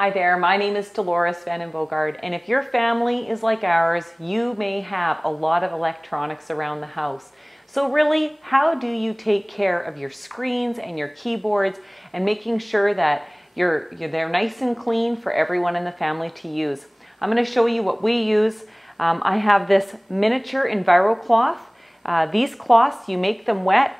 Hi there, my name is Delores Van Bogard, and if your family is like ours, you may have a lot of electronics around the house. So really, how do you take care of your screens and your keyboards and making sure that you're, you're, they're nice and clean for everyone in the family to use? I'm gonna show you what we use. Um, I have this miniature EnviroCloth. Uh, these cloths, you make them wet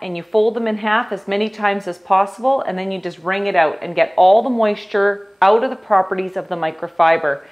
and you fold them in half as many times as possible and then you just wring it out and get all the moisture out of the properties of the microfiber.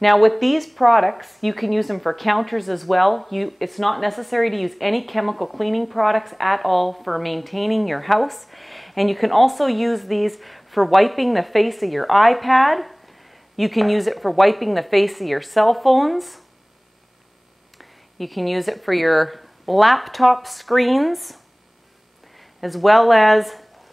Now with these products, you can use them for counters as well. You, it's not necessary to use any chemical cleaning products at all for maintaining your house. And you can also use these for wiping the face of your iPad. You can use it for wiping the face of your cell phones. You can use it for your laptop screens, as well as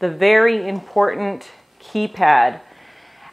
the very important keypad.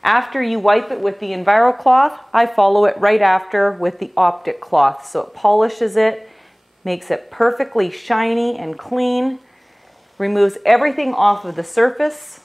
After you wipe it with the EnviroCloth, I follow it right after with the Optic cloth. So it polishes it, makes it perfectly shiny and clean, removes everything off of the surface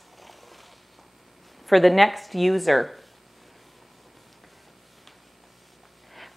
for the next user.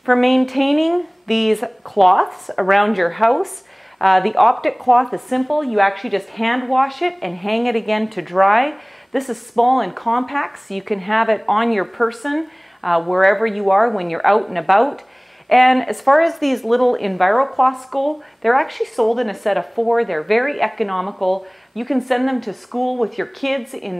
For maintaining these cloths around your house, uh, the optic cloth is simple. You actually just hand wash it and hang it again to dry. This is small and compact, so you can have it on your person uh, wherever you are when you're out and about. And as far as these little EnviroCloths go, they're actually sold in a set of four. They're very economical. You can send them to school with your kids in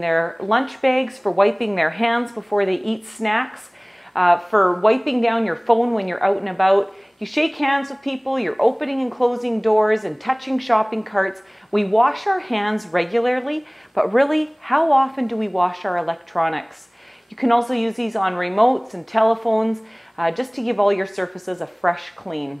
their lunch bags for wiping their hands before they eat snacks, uh, for wiping down your phone when you're out and about. You shake hands with people, you're opening and closing doors and touching shopping carts. We wash our hands regularly, but really, how often do we wash our electronics? You can also use these on remotes and telephones uh, just to give all your surfaces a fresh clean.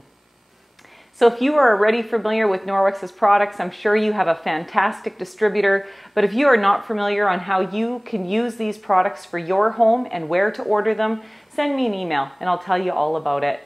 So if you are already familiar with Norwex's products, I'm sure you have a fantastic distributor. But if you are not familiar on how you can use these products for your home and where to order them, send me an email and I'll tell you all about it.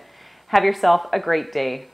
Have yourself a great day.